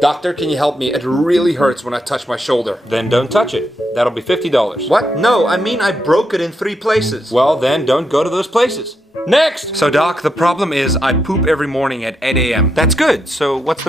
Doctor, can you help me? It really hurts when I touch my shoulder. Then don't touch it. That'll be $50. What? No, I mean I broke it in three places. Well, then don't go to those places. Next! So, Doc, the problem is I poop every morning at 8 a.m. That's good. So what's the